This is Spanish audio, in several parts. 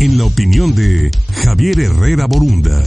en la opinión de Javier Herrera Borunda.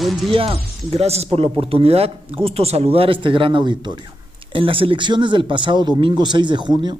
Buen día, gracias por la oportunidad. Gusto saludar a este gran auditorio. En las elecciones del pasado domingo 6 de junio,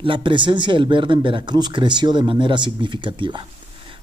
la presencia del verde en Veracruz creció de manera significativa,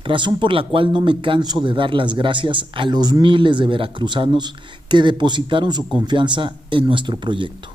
razón por la cual no me canso de dar las gracias a los miles de veracruzanos que depositaron su confianza en nuestro proyecto.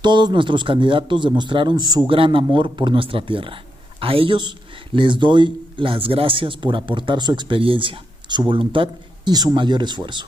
Todos nuestros candidatos demostraron su gran amor por nuestra tierra. A ellos les doy las gracias por aportar su experiencia, su voluntad y su mayor esfuerzo.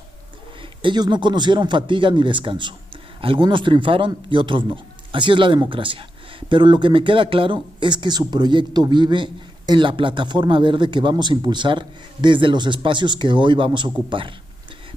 Ellos no conocieron fatiga ni descanso. Algunos triunfaron y otros no. Así es la democracia. Pero lo que me queda claro es que su proyecto vive en la plataforma verde que vamos a impulsar desde los espacios que hoy vamos a ocupar.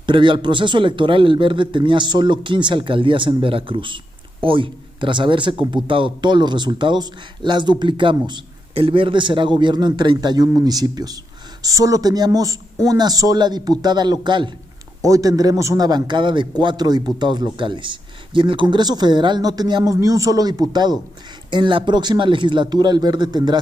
Previo al proceso electoral, el verde tenía solo 15 alcaldías en Veracruz. Hoy, tras haberse computado todos los resultados, las duplicamos. El verde será gobierno en 31 municipios solo teníamos una sola diputada local. Hoy tendremos una bancada de cuatro diputados locales. Y en el Congreso Federal no teníamos ni un solo diputado. En la próxima legislatura el Verde tendrá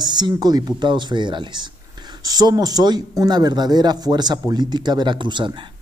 cinco diputados federales. Somos hoy una verdadera fuerza política veracruzana.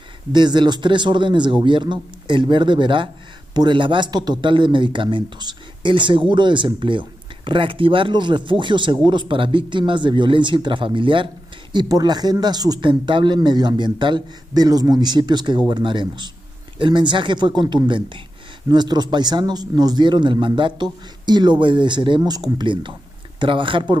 Desde los tres órdenes de gobierno, el Verde verá por el abasto total de medicamentos, el seguro de desempleo, reactivar los refugios seguros para víctimas de violencia intrafamiliar y por la agenda sustentable medioambiental de los municipios que gobernaremos. El mensaje fue contundente. Nuestros paisanos nos dieron el mandato y lo obedeceremos cumpliendo. Trabajar por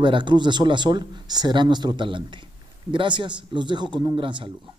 Veracruz de sol a sol será nuestro talante. Gracias, los dejo con un gran saludo.